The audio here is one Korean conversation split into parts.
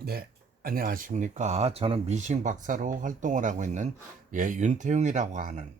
네, 안녕하십니까. 저는 미싱 박사로 활동을 하고 있는 예, 윤태용이라고 하는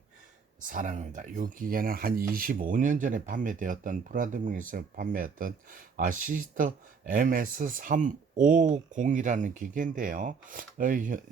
사람입니다. 이 기계는 한 25년 전에 판매되었던 브라드밍에서 판매했던 아, 시스터 MS350이라는 기계인데요. 어,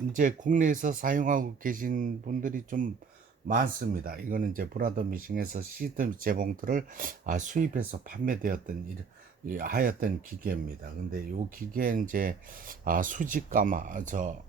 이제 국내에서 사용하고 계신 분들이 좀 많습니다. 이거는 이제 브라더 미싱에서 시스템 재봉틀을 아, 수입해서 판매되었던 일, 이- 하였던 기계입니다. 근데 요 기계 이제 아, 수직가마 저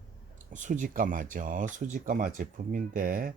수직가마죠. 수직가마 제품인데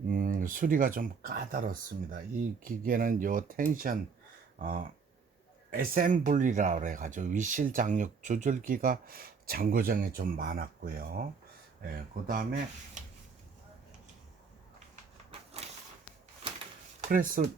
음, 수리가 좀 까다롭습니다. 이 기계는 요 텐션 어, 애셈블리라고 해가지고 위실 장력 조절기가 장고장에 좀 많았고요. 예, 그 다음에 프레스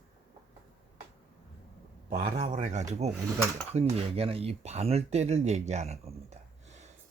바라고 해가지고 우리가 흔히 얘기하는 이 바늘대를 얘기하는 겁니다.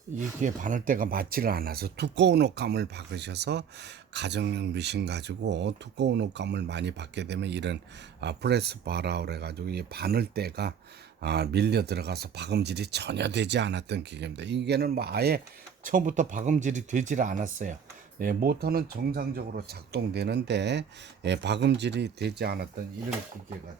이게 바늘대가 맞지를 않아서 두꺼운 옷감을 박으셔서 가정용 미신 가지고 두꺼운 옷감을 많이 받게 되면 이런 아, 프레스 바라고 해가지고 이 바늘대가 아, 밀려 들어가서 박음질이 전혀 되지 않았던 기계입니다. 이게는 뭐 아예 처음부터 박음질이 되질 않았어요. 예, 모터는 정상적으로 작동되는데 예, 박음질이 되지 않았던 이런 기계가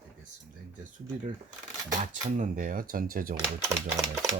되겠습니다. 이제 수리를 마쳤는데요. 전체적으로 조정을 해서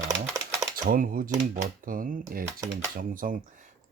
전후진 버튼 예, 지금 정성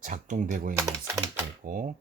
작동되고 있는 상태고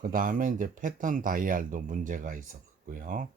그 다음에 이제 패턴 다이얼도 문제가 있었고요.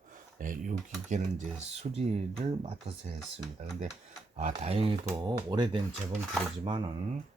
예, 이 기계는 이제 수리를 맡아서 했습니다. 근데 아 다행히도 오래된 재봉틀이지만은 예,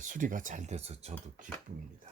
수리가 잘 돼서 저도 기쁩니다.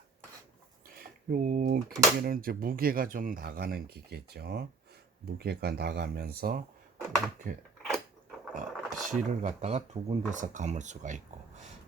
요 기계는 이제 무게가 좀 나가는 기계죠. 무게가 나가면서 이렇게 어, 실을 갖다가 두 군데서 감을 수가 있고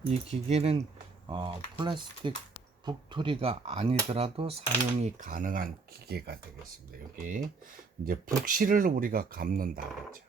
이 기계는 어, 플라스틱 북토리가 아니더라도 사용이 가능한 기계가 되겠습니다. 여기 이제 북실을 우리가 감는다 그러죠.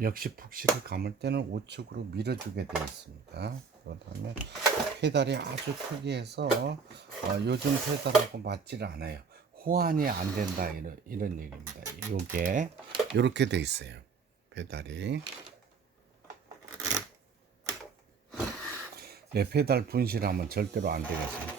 역시 북실을 감을 때는 우측으로 밀어주게 되어 있습니다. 그 다음에 페달이 아주 특이해서 어, 요즘 페달하고 맞지를 않아요. 호환이 안 된다 이런 이런 얘기입니다. 요게 요렇게 돼 있어요. 페달이 네, 페달 분실하면 절대로 안 되겠습니다.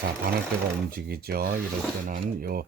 자, 바늘 대가 움직이죠. 이럴 때는 요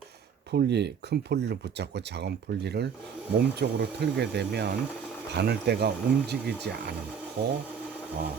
풀리, 큰 풀리를 붙잡고 작은 풀리를 몸쪽으로 틀게 되면 바늘대가 움직이지 않고, 어,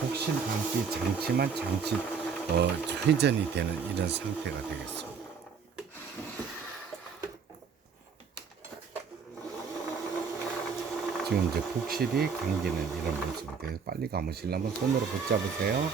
혹시 감기 장치만 장치, 어, 회전이 되는 이런 상태가 되겠습니다. 지금 이제 북실이 감기는 이런 모습인데 빨리 감으시려면 손으로 붙잡으세요.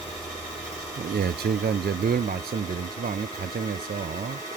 예, 저희가 이제 늘 말씀드리지만 가정에서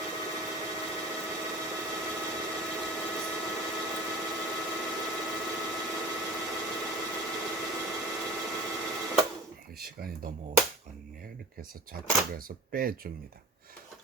시간이 너무 오래 걸리네요. 이렇게 해서 좌측으로 해서 빼줍니다.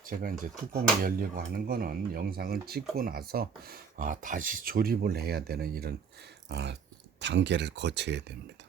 제가 이제 뚜껑이 열리고 하는 거는 영상을 찍고 나서 아, 다시 조립을 해야 되는 이런 아, 단계를 거쳐야 됩니다.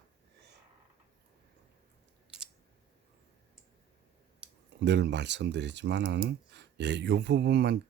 늘 말씀드리지만은 예, 이 부분만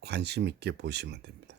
관심 있게 보시면 됩니다.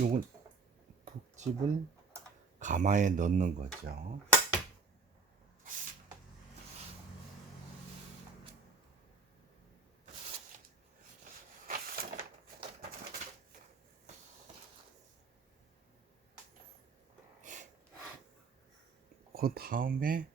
요건 북집을 가마에 넣는 거죠. 그 다음에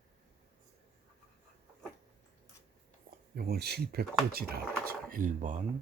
요걸 실패 꽂이라고 하죠. 1번,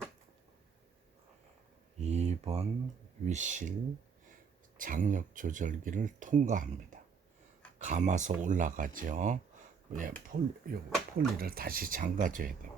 2번 위실 장력 조절기를 통과합니다. 감아서 올라가죠. 예, 폴, 요 폴리를 다시 잠가줘야 됩니다.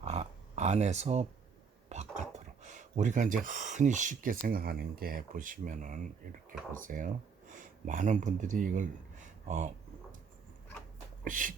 아, 안에서 바깥으로. 우리가 이제 흔히 쉽게 생각하는 게 보시면은 이렇게 보세요. 많은 분들이 이걸 어, 시,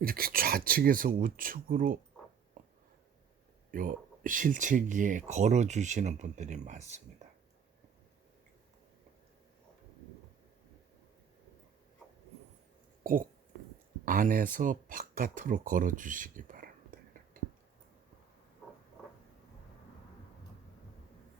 이렇게 좌측에서 우측으로 요 실체기에 걸어 주시는 분들이 많습니다. 꼭 안에서 바깥으로 걸어 주시기 바랍니다.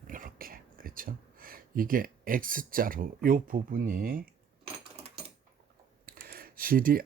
이렇게. 이렇게. 그렇죠? 이게 X자로 요 부분이 실이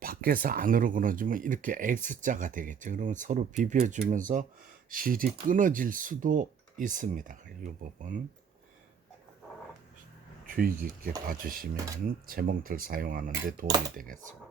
밖에서 안으로 끊어주면 이렇게 X자가 되겠죠. 그러면 서로 비벼주면서 실이 끊어질 수도 있습니다. 이 부분 주의 깊게 봐주시면 재봉틀 사용하는데 도움이 되겠습니다.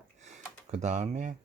그 다음에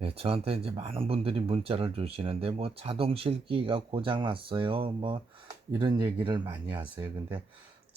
예, 저한테 이제 많은 분들이 문자를 주시는데 뭐 자동 실기가 고장 났어요. 뭐 이런 얘기를 많이 하세요. 근데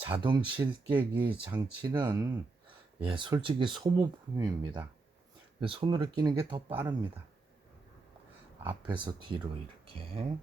자동 실깨기 장치는 예, 솔직히 소모품입니다. 손으로 끼는 게 더 빠릅니다. 앞에서 뒤로 이렇게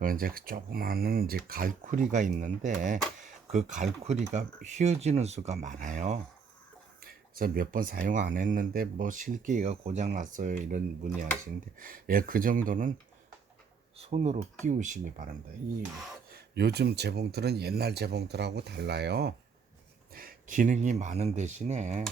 어, 이제 그 조그마한 이제 갈쿠리가 있는데 그 갈쿠리가 휘어지는 수가 많아요. 그래서 몇 번 사용 안 했는데 뭐 실기가 고장 났어요 이런 문의 하시는데 예 그 정도는 손으로 끼우시기 바랍니다. 이 요즘 재봉틀은 옛날 재봉틀하고 달라요. 기능이 많은 대신에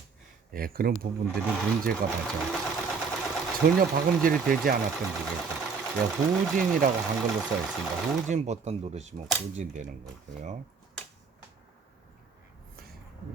예, 그런 부분들이 문제가 맞아. 전혀 박음질이 되지 않았던 기계죠. 예, 후진이라고 한글로 써 있습니다. 후진 버튼 누르시면 후진 되는 거고요.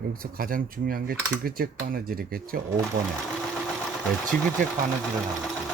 여기서 가장 중요한 게 지그잭 바느질이겠죠. 5번에 네, 지그잭 바느질을 하고 있습니다.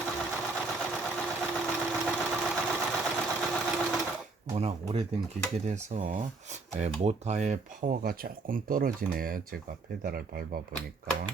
워낙 오래된 기계라서 예, 모터의 파워가 조금 떨어지네요. 제가 페달을 밟아 보니까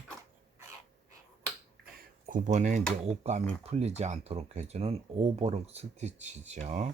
9번에 이제 옷감이 풀리지 않도록 해주는 오버록 스티치죠. 어,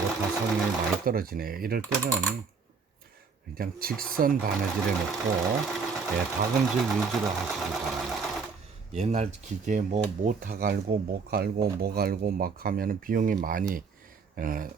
모터 성능이 많이 떨어지네요. 이럴 때는 그냥 직선 바느질해 놓고 예, 박음질 위주로 하시기 바랍니다. 옛날 기계 뭐 모터 갈고 뭐 갈고 뭐 갈고 막 하면은 비용이 많이 어,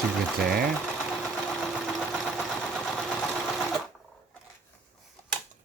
지그재.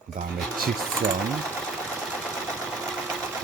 그 다음에 직선.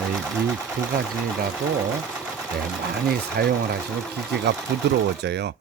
이 두 가지라도 네, 많이 사용을 하시면 기계가 부드러워져요.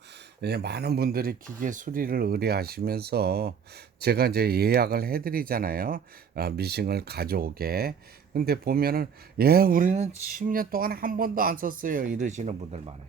많은 분들이 기계 수리를 의뢰하시면서 제가 이제 예약을 해드리잖아요. 아, 미싱을 가져오게. 근데 보면은 예 우리는 10년 동안 한 번도 안 썼어요 이러시는 분들 많아요.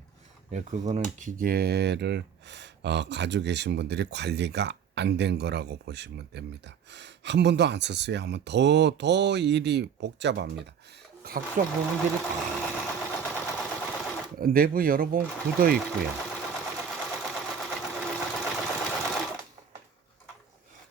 예, 그거는 기계를 어, 가지고 계신 분들이 관리가 안 된 거라고 보시면 됩니다. 한 번도 안 썼어요 하면 더, 더 일이 복잡합니다. 각종 부분들이 다 내부 여러 번 굳어 있고요.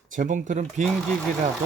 재봉틀은 비행기기라도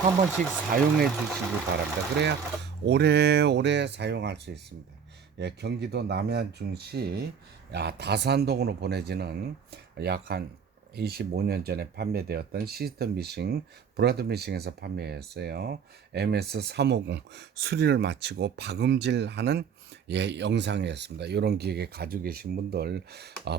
한 번씩 사용해 주시기 바랍니다. 그래야 오래오래 사용할 수 있습니다. 예, 경기도 남양주시 아, 다산동으로 보내지는 약한 25년 전에 판매되었던 시스템 미싱, 브라드 미싱에서 판매했어요. MS350 수리를 마치고 박음질하는 예, 영상이었습니다. 이런 기계 가지고 계신 분들 아,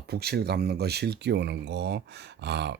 북실 감는 거, 실 끼우는 거, 아,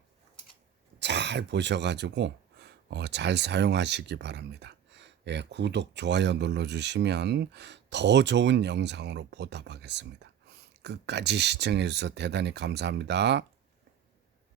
잘 보셔가지고 어, 잘 사용하시기 바랍니다. 예, 구독, 좋아요 눌러주시면 더 좋은 영상으로 보답하겠습니다. 끝까지 시청해주셔서 대단히 감사합니다.